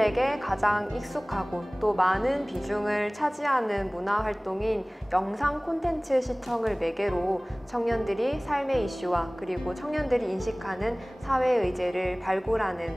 청년들에게 가장 익숙하고 또 많은 비중을 차지하는 문화 활동인 영상 콘텐츠 시청을 매개로 청년들이 삶의 이슈와 그리고 청년들이 인식하는 사회 의제를 발굴하는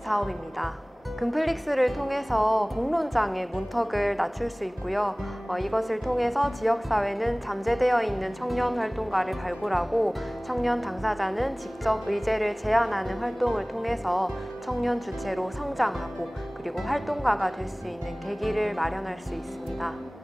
사업입니다. 금플릭스를 통해서 공론장의 문턱을 낮출 수 있고요. 어, 이것을 통해서 지역사회는 잠재되어 있는 청년 활동가를 발굴하고 청년 당사자는 직접 의제를 제안하는 활동을 통해서 청년 주체로 성장하고 그리고 활동가가 될 수 있는 계기를 마련할 수 있습니다.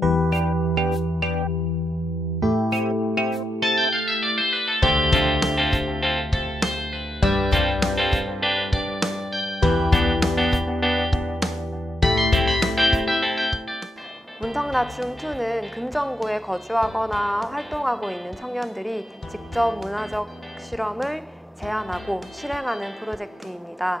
문턱낮춤2는 금정구에 거주하거나 활동하고 있는 청년들이 직접 문화적 실험을 제안하고 실행하는 프로젝트입니다.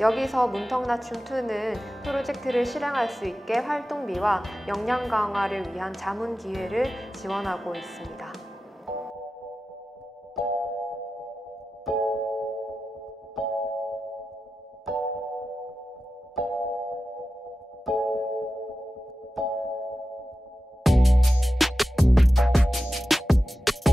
여기서 문턱낮춤2는 프로젝트를 실행할 수 있게 활동비와 역량 강화를 위한 자문 기회를 지원하고 있습니다.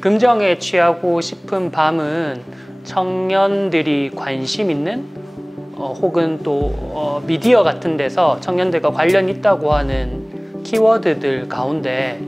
금정에 취하고 싶은 밤은 청년들이 관심 있는 어, 혹은 또 어, 미디어 같은 데서 청년들과 관련 있다고 하는 키워드들 가운데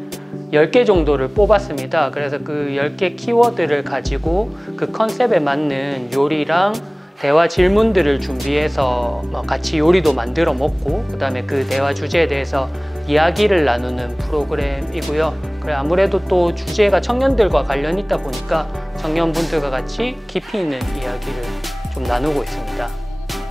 10개 정도를 뽑았습니다. 그래서 그 10개 키워드를 가지고 그 컨셉에 맞는 요리랑 대화 질문들을 준비해서 뭐 같이 요리도 만들어 먹고 그 다음에 그 대화 주제에 대해서 이야기를 나누는 프로그램이고요. 그래 아무래도 또 주제가 청년들과 관련이 있다 보니까 청년분들과 같이 깊이 있는 이야기를 좀 나누고 있습니다.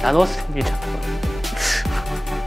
나눴습니다.